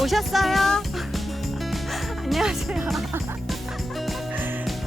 오셨어요? 안녕하세요.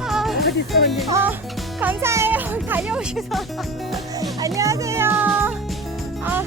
아, 어디 있어 언니? 아, 감사해요. 달려오셔서. 안녕하세요. 아,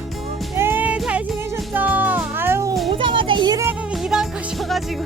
네, 잘 지내셨죠? 아유, 오자마자 일을 일한 거셔가지고.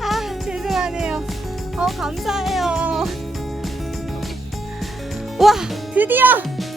아, 죄송하네요. 어, 감사해요. 와, 드디어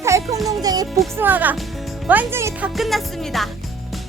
달콤 농장의 복숭아가 완전히 다 끝났습니다.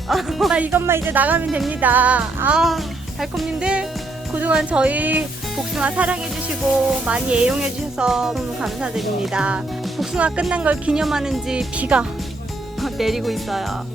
아, 이것만 이제 나가면 됩니다. 아, 달콤님들 그동안 저희 복숭아 사랑해주시고 많이 애용해주셔서 너무 감사드립니다. 복숭아 끝난 걸 기념하는지 비가 내리고 있어요.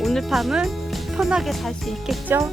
오늘 밤은 편하게 잘 수 있겠죠?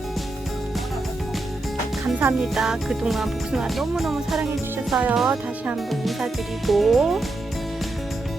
감사합니다. 그동안 복숭아 너무너무 사랑해주셔서요. 다시 한번 인사드리고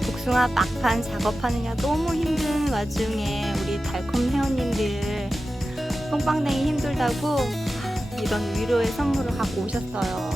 복숭아 막판 작업하느냐 너무 힘든 와중에 달콤 회원님들 똥빵냉이 힘들다고 이런 위로의 선물을 갖고 오셨어요.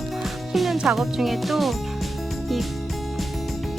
힘든 작업 중에 또 이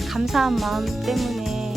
감사한 마음 때문에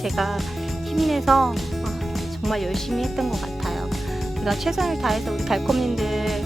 제가 힘내서 아, 정말 열심히 했던 것 같아요. 제가 최선을 다해서 우리 달콤님들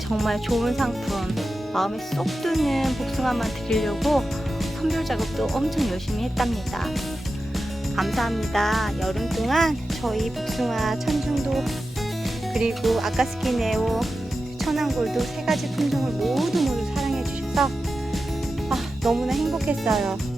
정말 좋은 상품 마음에 쏙 드는 복숭아만 드리려고 선별 작업도 엄청 열심히 했답니다. 감사합니다. 여름 동안 저희 복숭아 천중도 그리고 아까스키 네오 천안골도 세 가지 품종을 모두 모두 사랑해 주셔서 아, 너무나 행복했어요.